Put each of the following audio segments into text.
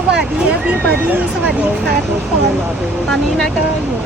สวัสดีพี่บอดี้สวัสดีค่ะทุกคน ตอนนี้นะก็อยู่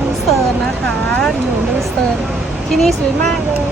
นูสเติร์นนะคะ อยู่นูสเติร์นที่นี่สวยมากเลย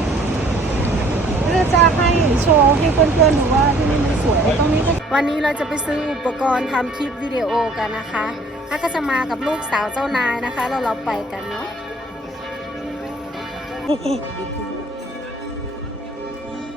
เราจะให้โชว์ให้เพื่อนๆดูว่าที่นี่มันสวยตรงนี้ก็วันนี้เราจะไปซื้ออุปกรณ์ทำคลิปวิดีโอกันนะคะถ้าก็จะมากับลูกสาวเจ้านายนะคะเราเราไปกันเนาะ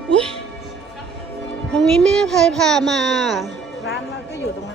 อุ้ยตรงนี้แม่พายพามา อยู่ตรงนั้น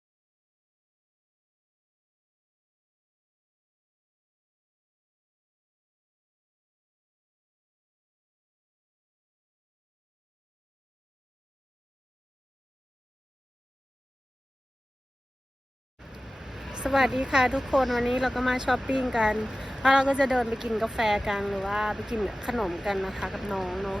สวัสดีค่ะทุกคนวันนี้เราก็มาช้อปปิ้งกัน แล้วเราก็จะเดินไปกินกาแฟกันหรือว่าไปกินขนมกันนะคะกับน้องเนาะ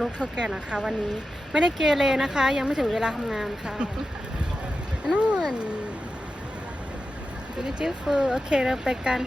ลูกเท่าแก่นะคะ วันนี้ไม่ได้เกเรนะคะ ยังไม่ถึงเวลาทำงานค่ะนู่น beautiful โอเคเราไปกัน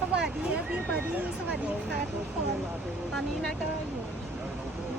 สวัสดีพี่บอดี้สวัสดีค่ะทุกคน ตอนนี้นะก็อยู่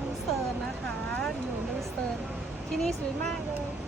นูเติร์นนะคะ อยู่นูเติร์นที่นี่สวยมากเลย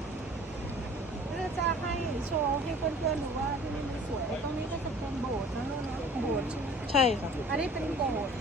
เราจะให้โชว์ให้เพื่อนๆดูว่าที่นี่มันสวยตรงนี้ก็จะเป็นโบสถ์นะลูกนะโบสถ์ใช่ไหมใช่ค่ะอันนี้เป็นโบสถ์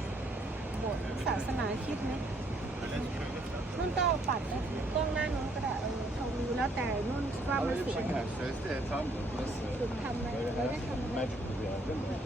โบสถ์ศาสนาคริดไหมนุ่นก็เอาปัดนะกล้องหน้าน้องก็ได้เออเขาดูแล้วแต่นุ่นว่ามันสวย Şöyle tam burası ถึงทำอะไรเราได้ทำอะไร magic bir yer değil mi?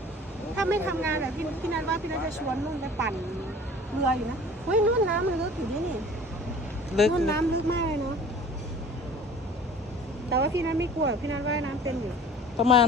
ถ้าไม่ทำงานแบบพี่พี่นัทว่าพี่นัทจะชวนนุ่นไปปั่นเรืออยู่นะเฮ้ยนุ่นน้ำมันลึกอยู่นี่นี่ลึกนุ่นน้ำลึกมากเลยเนาะ แต่ว่าพี่นัทไม่กลัวพี่นัทว่ายน้ำเป็นอยู่ ประมาณ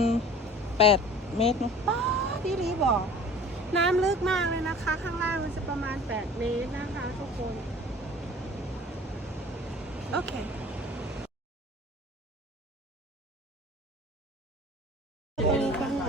แปดเมตรเนอะป้าดีรีบอก น้ำลึกมากเลยนะคะ ข้างล่างมันจะประมาณ 8 เมตรนะคะทุกคน โอเคตรงนี้ข้างใน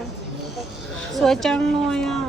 สวยจังเลยอะ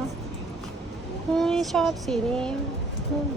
เฮ้ยชอบสีนี้อืม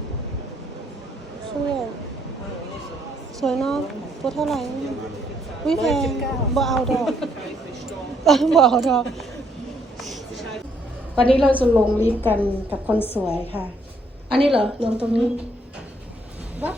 สวย สวยเนาะตัวเท่าไหร่วิแพงบ่เอาดอกบ่เอาดอก วันนี้เราจะลงลิฟต์กันกับคนสวยค่ะ อันนี้เหรอ ลงตรงนี้วัด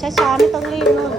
ช้าๆไม่ต้องรีบนู่น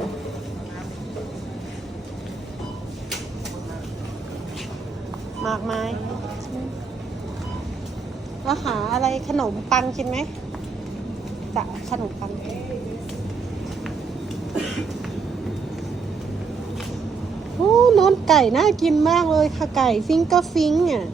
มากไม้แล้วหาอะไรขนมปังกินไหมจะขนมปัง โอ้นอนไก่น่ากินมากเลยค่ะไก่ฟิงก็ฟิงอะ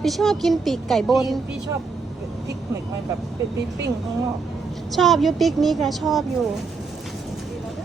พี่ชอบกินปีกไก่บน พี่พี่ชอบพิกนิกมันแบบเป็นปิ้งปิ้งข้างนอกชอบอยู่ปิกนิกนะชอบอยู่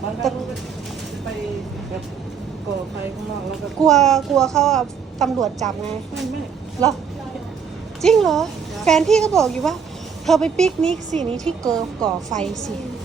มันก็ไปแบบก่อไฟข้างนอกแล้วก็กลัวกลัวเขาเอาตำรวจจับไงไม่ไม่เหรอจริงเหรอ แฟนพี่ก็บอกอยู่ว่า เธอไปปิกนิกสินี่ที่เกิร์ฟก่อไฟสิอัน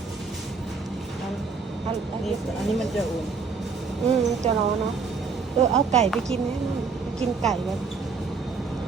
อันอันนี้อันนี้มันจะอุ่นอืมจะร้อนเนาะเออเอาไก่ไปกินนะไปกินไก่กัน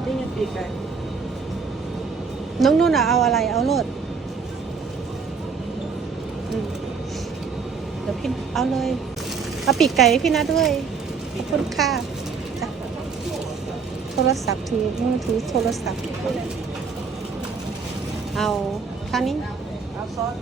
นี่ไงปีกไก่น้องนุ่นอะเอาอะไรเอาโลดอืมเดี๋ยวพี่เอาเลยเอาปีกไก่ให้พี่นัดด้วยขอบคุณค่ะจ้ะโทรศัพท์ถือมือถือโทรศัพท์ เอาท่านี้ เอาซอส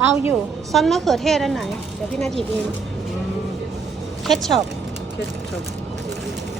เอาอยู่ซอสมะเขือเทศอันไหน เดี๋ยวพี่นัดหยิบเองเคทช็อปเคทช็อป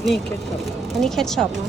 นี่เคทช็อปอันนี้เคทช็อปเนาะ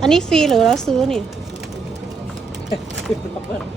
อันนี้ฟรีหรือเราซื้อนี่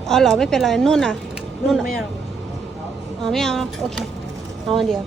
อ๋อเหรอไม่เป็นไรนุ่นอะนุ่นุ่นนไม่เอาอ๋อไม่เอาโอเคเอาอันเดียว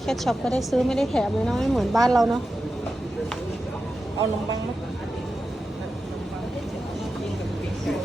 แคทช็อปก็ได้ซื้อไม่ได้แถมเลยเนาะไม่เหมือนบ้านเราเนาะเอานมปังมั้ย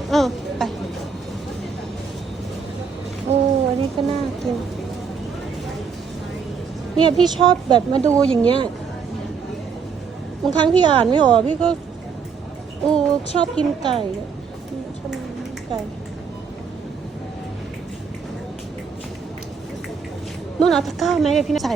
เออไปโอ้อั นนี้ก็น่ากิน เนี่ยพี่ชอบแบบมาดูอย่างเงี้ย บางครั้งพี่อ่านไม่ออกพี่ก็โอ้ชอบกินไก่ ชอบกินไก่นู่นเอาตะกร้าไหมเดี๋ยวพี่ใส่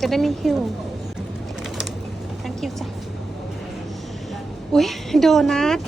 จะได้ไม่หิว thank you จ้ะ อุ้ยโดนัท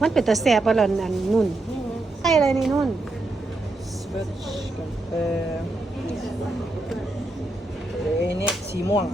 มันเป็นตะแสบอะไรนั่นนุ่น อะไรนี่นุ่นสเปชกาแฟเรนสีม่วง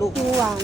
ลูกดูหวาน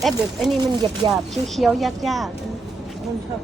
เอ๊ะแบบอันนี้มันหยาบหยาบๆเคี้ยวๆยากยากนุ่นชอบ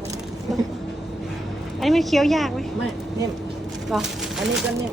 ๆอันนี้มันเคี้ยวยากไหมไม่นิ่มหรออันนี้ก็นิ่ม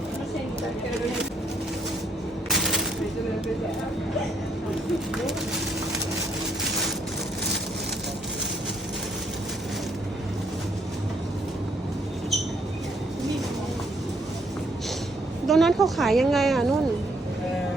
ตรง นั้นเขาขายยังไงอะนุ่นเอ่อ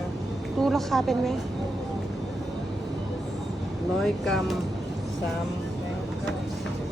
ดูราคาเป็นไหมร้อยกรัมสามแพงเก้า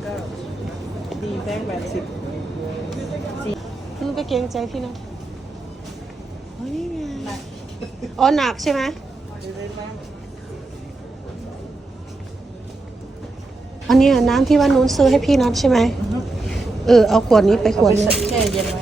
เก้าดีแพงแปดสิบนุ่นไปเกรงใจพี่นะอ๋อนี่ไงอ๋อหนักใช่ไหมอันนี้อะน้ำที่ว่านุ่นซื้อให้พี่นัทใช่ไหม เออ เอาขวดนี้ไปขเอาวดไปนึงแช่เย็นไว้พา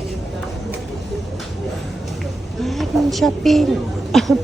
ดนน ช้อปปิ้ง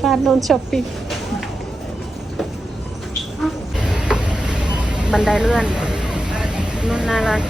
พาดนนช้อปปิ้งบันไดเลื่อนนุ่นน่ารัก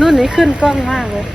นุ่นนี้ขึ้นกล้องมากเลย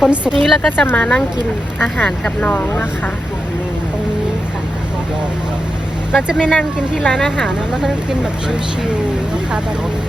คนสุดนี้แล้วก็จะมานั่งกินอาหารกับน้องนะคะ ตรงนี้ค่ะเราจะไม่นั่งกินที่ร้านอาหารนะเราก็จะกินแบบชิวๆนะคะแบบนี้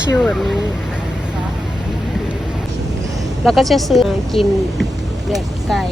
ชิวๆแบบนี้ แล้วก็จะซื้อมากินแบบไก่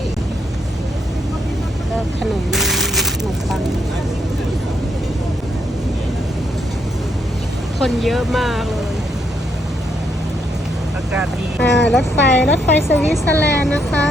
แล้วขนมขนมปัง คนเยอะมากเลย อากาศดีอ่ารถไฟ รถไฟสวิตเซอร์แลนด์นะคะ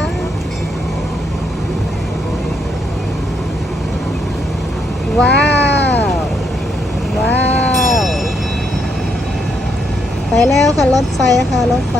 ว้าว ว้าว ไปแล้วค่ะ รถไฟค่ะ รถไฟ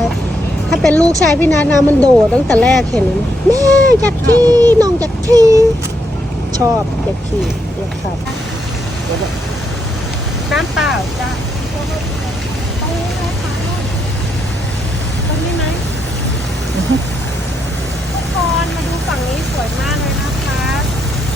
ถ้าเป็นลูกชายพี่นัทนะมันโดดตั้งแต่แรกเห็น แม่อยากขี่น้องอยากขี่ชอบอยากขี่อยากขับน้ำเปล่าจ้ะตรงนี้นะคะตรงนี้ไหมทุกคนมาดูฝั่งนี้สวยมากเลยนะคะ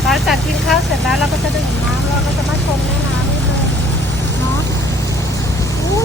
หลังจากกินข้าวเสร็จแล้วเราก็จะดื่มน้ำเราก็จะมาชมแม่น้ำนี่เลยเนาะอู้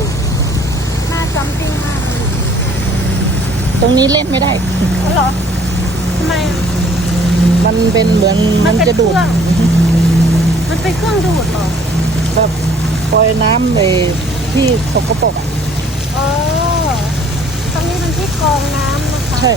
น่าจำจริงมากเลย ตรงนี้เล่นไม่ได้ อ๋อเหรอทำไมอะมันเป็นเหมือนมันเป็นจะดูดเครื่องมันเป็นเครื่องดูดเหรอ แบบปล่อยน้ำไอ้ที่สกปรกอะอ๋อ ตรงนี้เป็นที่กรองน้ำนะคะใช่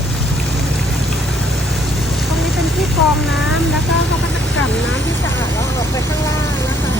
ตรงนี้เป็นที่กรองน้ำแล้วก็เขาก็จะกลั่นน้ำที่สะอาดแล้วออกไปข้างล่างนะคะ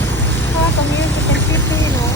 เพราะว่าตรงนี้จะเป็นที่ที่เนาะ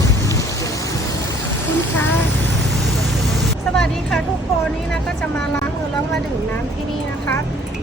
คุณคะสวัสดีค่ะทุกคนนี่นะก็จะมาล้าง มาดื่มน้ำที่นี่นะคะ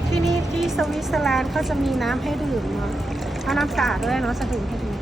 ที่นี่ที่สวิตเซอร์แลนด์เขาจะมีน้ำให้ดื่มเนาะเอาน้ำสะอาดด้วยเนาะจะดื่มให้ดื่ม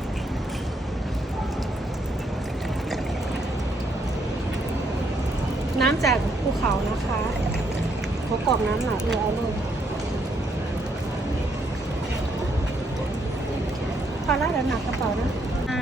น้ำจากภูเขานะคะเขากรอกน้ำหนาเออเอาเลยพอแล้วเดี๋ยวหนักกระเป๋านะ อ่า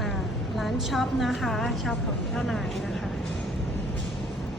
อ่า ร้านช็อปนะคะช็อปของเจ้านายนะ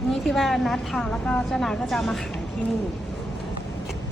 นี่ที่ว่านัดทางแล้วก็เจ้านายก็จะเอามาขายที่นี่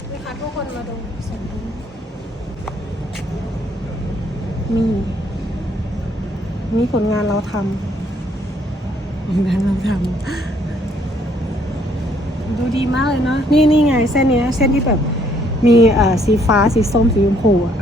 นี่ค่ะทุกคนมาดูสมนี้มีนี่ผลงานเราทำผลงานเราทำดูดีมากเลยเนาะนี่นี่ไงเส้นเนี้ย เส้นที่แบบมีเอ่อสีฟ้าสีส้มสีชมพูอะ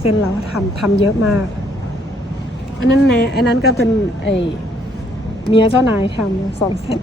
เส้นเราทำทำเยอะมาก อันนั้นไงอันนั้นก็เป็นไอเมียเจ้านายทำสองเส้น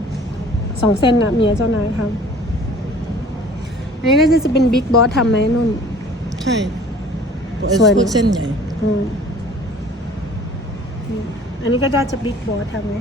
สองเส้นนะเมียเจ้านายทำอันนี้น่าจะเป็นบิ๊กบอสทำไหมนุ่น ใช่สวยนะพวกเส้นใหญ่อืมอืมอันนี้ก็น่าจะบิ๊กบอสทำไหม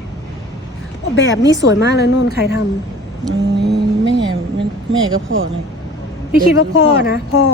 โอ้แบบนี้สวยมากเลยนุ่นใครทำอันนี้แม่แม่กับพ่อไงพี่คิดว่าเดี๋ยวดูพ่อพ่อนะ พ่อ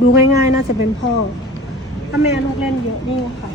ดูง่ายๆ น่าจะเป็นพ่อ ถ้าแม่ลูกเล่นเยอะนี่ค่ะ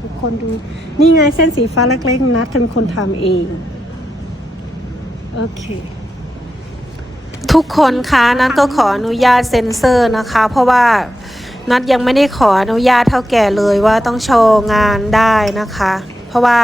ทุกคนดู นี่ไงเส้นสีฟ้าเล็กๆนัดเป็นคนทำเอง โอเค ทุกคนคะนัดก็ขออนุญาตเซ็นเซอร์นะคะ เพราะว่านัดยังไม่ได้ขออนุญาตเท่าแก่เลยว่าต้องโชว์งานได้นะคะ เพราะว่า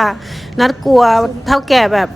นัดกลัวเท่าแก่แบบ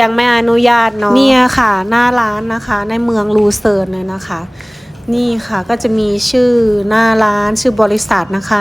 ยังไม่อนุญาตเนาะเนี่ยค่ะ หน้าร้านนะคะ ในเมืองลูเซิร์นเลยนะคะ นี่ค่ะก็จะมีชื่อหน้าร้านชื่อบริษัทนะคะ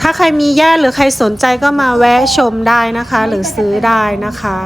ถ้าใครมีญาติหรือใครสนใจก็มาแวะชมได้นะคะ หรือซื้อได้นะคะ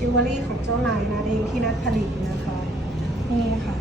ชิวเวลรี่ของเจ้านายนะเองที่นัดผลิตนะคะ นี่ค่ะ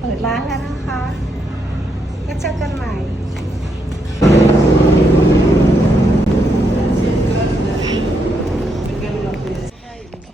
เปิดร้านแล้วนะคะแล้วเจอกันใหม่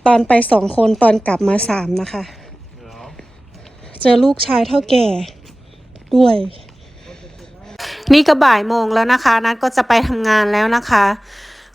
ตอนไปสองคนตอนกลับมาสามนะคะ เจอลูกชายเท่าแก่ด้วย นี่ก็บ่ายโมงแล้วนะคะ นัดก็จะไปทำงานแล้วนะคะ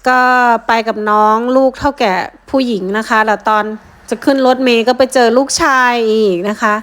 ก็ไปกับน้องลูกเท่าแก่ผู้หญิงนะคะแล้วตอนจะขึ้นรถเมย์ก็ไปเจอลูกชายอีกนะคะ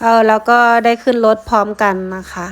เออแล้วก็ได้ขึ้นรถพร้อมกันนะคะ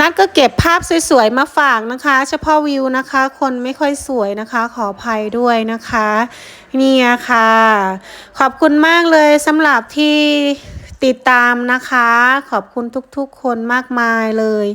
นัดก็เก็บภาพสวยๆมาฝากนะคะ เฉพาะวิวนะคะ คนไม่ค่อยสวยนะคะ ขออภัยด้วยนะคะ นี่ค่ะ ขอบคุณมากเลยสำหรับที่ ติดตามนะคะ ขอบคุณทุกๆ คนมากมายเลย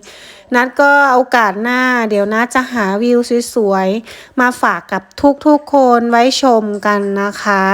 นัดก็โอกาสหน้า เดี๋ยวนัดจะหาวิวสวยๆ มาฝากกับทุกๆ คนไว้ชมกันนะคะ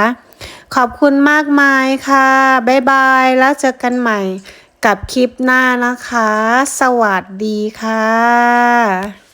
ขอบคุณมากมายค่ะ บ๊ายบาย แล้วเจอกันใหม่กับคลิปหน้านะคะ สวัสดีค่ะ